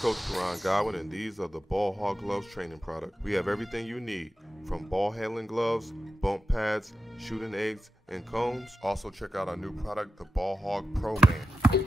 Coach Karan Godwin, and these are the Ball Hog Gloves training product. We have everything you need, from ball handling gloves, bump pads, shooting eggs, and cones. Also check out our new product, the Ball Hog Pro Man.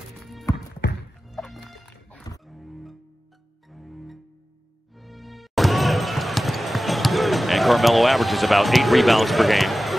And Carmelo averages about eight rebounds per game.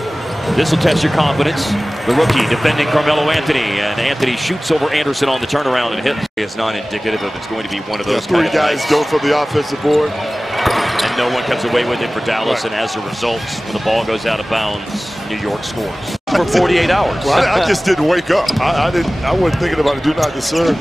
This will test your confidence. The rookie defending Carmelo Anthony, and Anthony shoots over Anderson on the turnaround and hits. It's not indicative of it's going to be one of Yeah, those three kind of guys nights. go for the offensive board. and no one comes away with it for Dallas. Right. And as a result, when the ball goes out of bounds, New York scores for 48 hours. Well, I, I just didn't wake up. I, I didn't. I wasn't thinking about a do not disturb.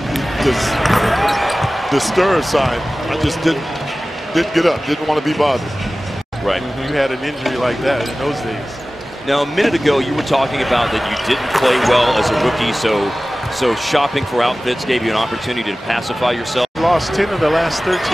This disturb sign. I just didn't didn't get up. Didn't want to be bothered. Right. Mm-hmm. You had an injury like that in those days. Now, a minute ago, you were talking about that you didn't play well as a rookie, so so shopping for outfits gave you an opportunity to pacify yourself. Lost 10 of the last 13 games.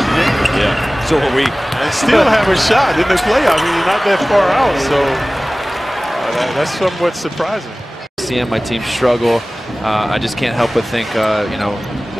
Yeah. So are we? And still have a shot in the playoff. I mean, you're not that far out, so uh, that, that's somewhat surprising. seeing my team struggle, uh, I just can't help but think, uh, you know,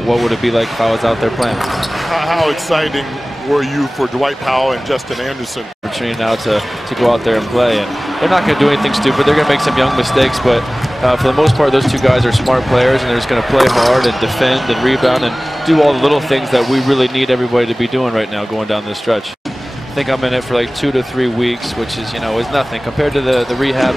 what would it be like if I was out there playing? How, how exciting were you for Dwight Powell and Justin Anderson? Opportunity now to, to go out there and play, and they're not going to do anything stupid. They're going to make some young mistakes, but uh, for the most part, those two guys are smart players, and they're just going to play hard and defend and rebound and do all the little things that we really need everybody to be doing right now going down this stretch. I think I'm in it for like two to three weeks, which is, you know, is nothing compared to the, the rehab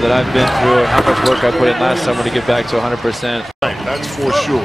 that I've been through and how much work I put in last summer to get back to 100%. That's for sure.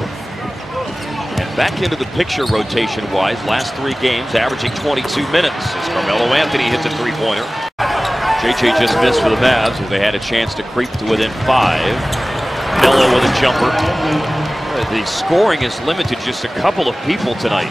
And back into the picture rotation-wise, last three games averaging 22 minutes as Carmelo Anthony hits a three-pointer. JJ just missed for the Mavs as they had a chance to creep to within five. Melo with a jumper. The scoring is limited just a couple of people tonight.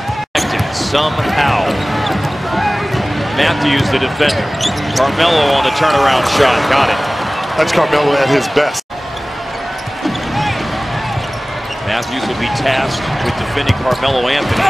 Somehow. Matthews, the defender. Carmelo on the turnaround shot. Got it. That's Carmelo at his best. Matthews will be tasked with defending Carmelo Anthony.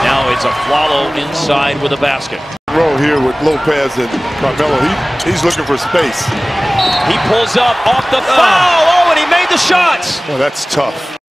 Now it's a follow inside with a basket. Row here with Lopez and Carmelo. He, he's looking for space. He pulls up off the ah. foul. Oh, and he made the shot. Well, that's tough.